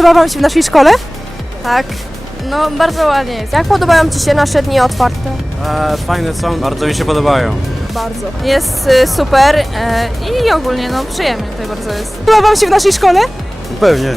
Podoba Wam się w naszej szkole? Tak. No, bardzo ładnie jest. Jak podobają Ci się nasze dni otwarte? E, fajne są, bardzo mi się podobają. Bardzo. Jest y, super e, i ogólnie no przyjemnie tutaj bardzo jest. Podoba Wam się w naszej szkole? Pewnie.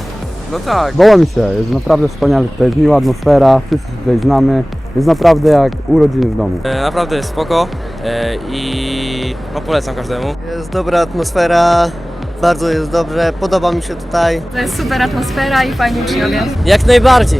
No tak. Podoba mi się, jest naprawdę wspaniale tutaj, jest miła atmosfera, wszyscy się tutaj znamy. Jest naprawdę jak urodziny w domu. E, naprawdę jest spoko e, i no polecam każdemu. Jest dobra atmosfera, bardzo jest dobrze, podoba mi się tutaj. To jest super atmosfera i fajnie uczniowie. Jak najbardziej.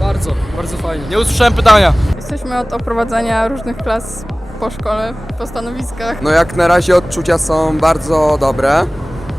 Bardzo, bardzo fajnie. Nie usłyszałem pytania. Jesteśmy od oprowadzania różnych klas po szkole, po stanowiskach. No jak na razie odczucia są bardzo dobre.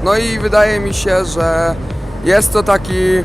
No i wydaje mi się, że jest to taki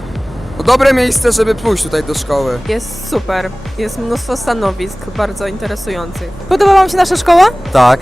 no, dobre miejsce, żeby pójść tutaj do szkoły. Jest super. Jest mnóstwo stanowisk bardzo interesujących. Podoba Wam się nasza szkoła? Tak.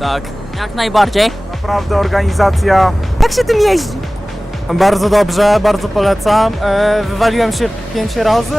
Tak. Jak najbardziej. Naprawdę organizacja Jak się tym jeździ? bardzo dobrze, bardzo polecam. E, wywaliłem się pięć razy.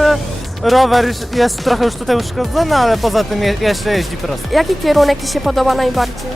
Rower już- jest trochę już tutaj uszkodzony, ale poza tym je, jeszcze jeździ prosto. Jaki kierunek Ci się podoba najbardziej?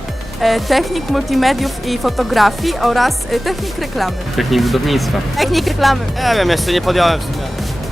technik multimediów i fotografii oraz e, technik reklamy. Technik budownictwa. Technik reklamy. Nie wiem, jeszcze nie podjąłem w sumie.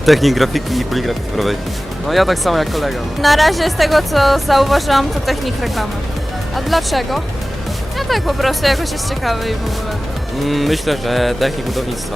Technik grafiki i poligrafii cyfrowej. No ja tak samo jak kolega. Na razie z tego co zauważyłam to technik reklamy. A dlaczego? No tak po prostu jakoś jest ciekawy i w ogóle. Mm, myślę, że technik budownictwa.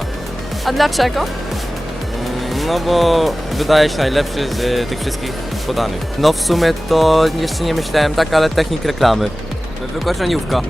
A dlaczego? Mm, no bo wydaje się najlepszy z y, tych wszystkich podanych. No w sumie to jeszcze nie myślałem tak, ale technik reklamy. Wykorzeniówka.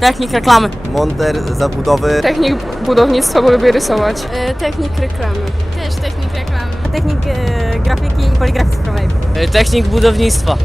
Technik reklamy. Monter, zabudowy. Technik budownictwa, bo lubię rysować. technik reklamy. Też technik reklamy. Technik grafiki i poligrafii cyfrowej. Technik budownictwa.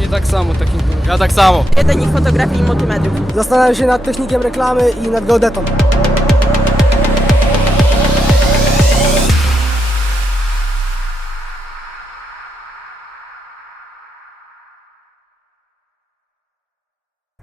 Nie tak samo, technik Ja tak samo. Technik fotografii i multimediów. Zastanawiam się nad technikiem reklamy i nad geodetą.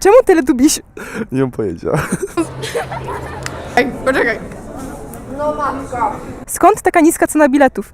Czemu Teletubiś? Nie mam pojęcia. Ej, poczekaj. Skąd taka niska cena biletów?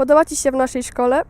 Podoba Ci się w naszej szkole?